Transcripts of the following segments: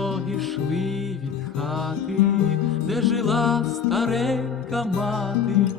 Дороги йшли від хати, де жила старенька мати.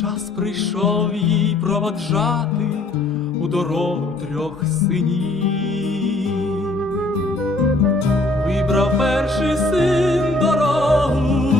Час прийшов її проводжати у дорогу трьох синів. Вибрав перший син дорогу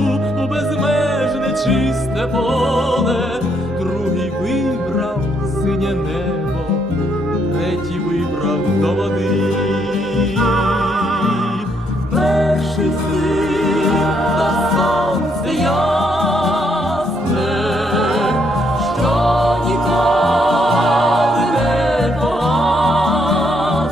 у безмежне чисте поле, другий вибрав синє небо, третій вибрав до води.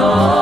너.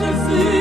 Перший син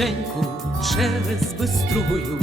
річеньку, через биструю,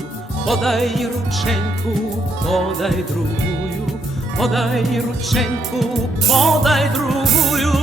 подай рученьку, подай другую, подай рученьку, подай другую.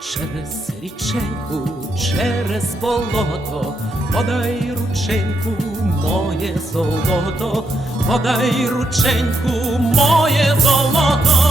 Через річеньку, через болото, подай рученьку, моє золото, подай рученьку, моє золото.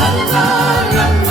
la la.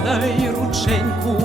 Подай рученьку,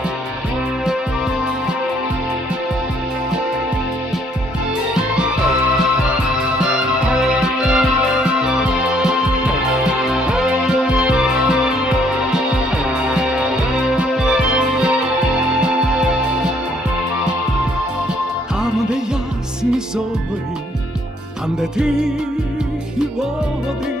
тихі води,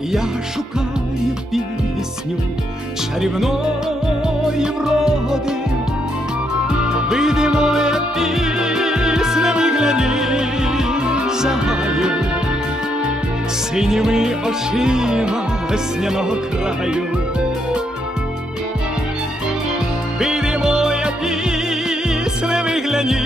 я шукаю пісню чарівної вроди. Вийди моя пісня, вигляні загаю, синіми очима весняного краю. Вийди моя пісня, вигляні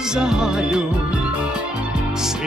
загаю,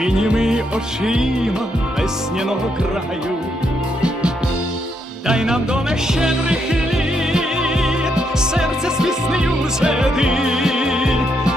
синіми очима весняного краю. Дай нам до щедрих літ, серце з піснею зведи,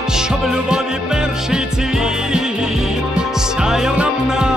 щоб любові перший цвіт сяяв нам назавжди.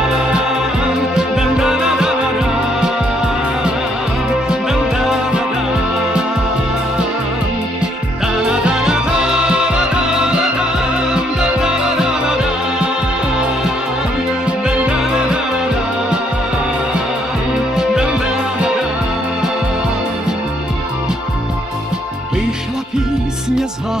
Пісня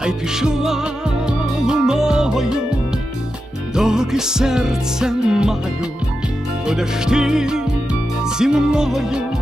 та й пішла луною, доки серце маю, будеш ти зі мною.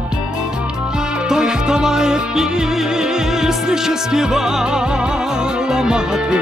Той, хто має пісню, що співала мати,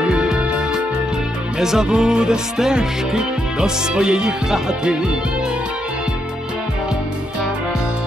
не забуде стежки до своєї хати.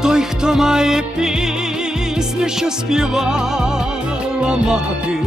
Той, хто має пісню, що співала мати,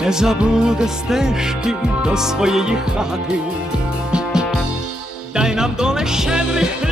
не забуде стежки до своєї хати. Дай нам доле щедрих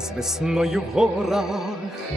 Раз весною в горах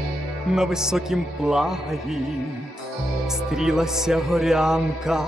на високім плагі стрілася горянка,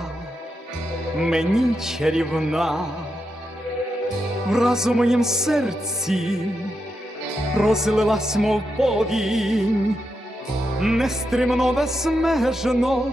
мені чарівна, враз у моїм серці розлилась, мов повінь, нестримно безмежно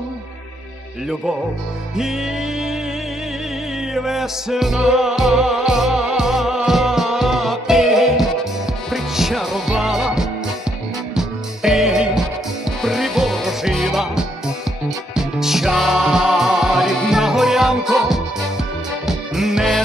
любов і весна.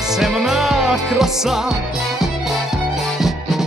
Неземна краса,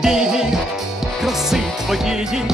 і краси твоєї.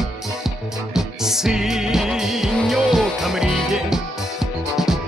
Синьока мріє,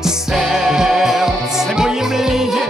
серце моє мріє,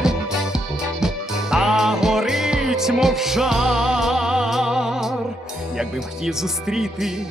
а горить, мов жар. Якби хотів зустріти,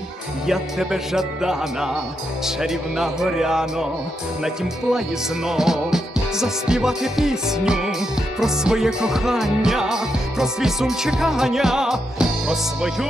я тебе жадана, чарівна горяно, на тім плаї знов заспівати пісню про своє кохання, про свій сум чекання, про свою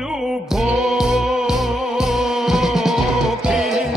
любов. Ти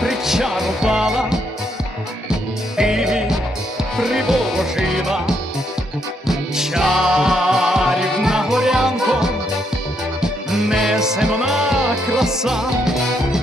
причарувала, ти приворожила, чарівна горянко, неземна краса, і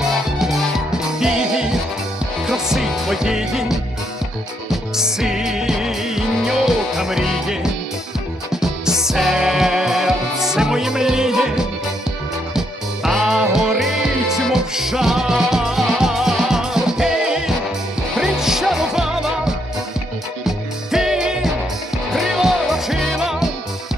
краси твоєї,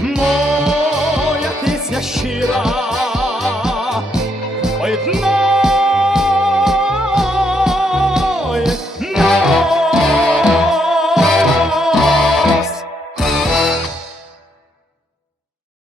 моя пісня щира, поєднає